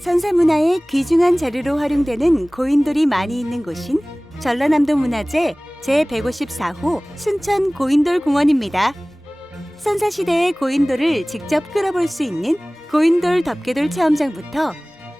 선사 문화의 귀중한 자료로 활용되는 고인돌이 많이 있는 곳인 전라남도 문화재 제154호 순천 고인돌 공원입니다. 선사 시대의 고인돌을 직접 끌어볼 수 있는 고인돌 덮개돌 체험장부터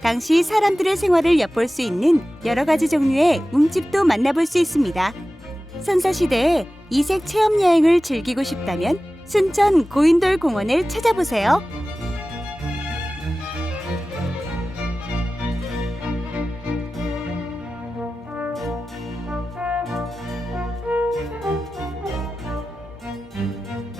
당시 사람들의 생활을 엿볼 수 있는 여러 가지 종류의 웅집도 만나볼 수 있습니다. 선사 시대의 이색 체험 여행을 즐기고 싶다면 순천 고인돌 공원을 찾아보세요.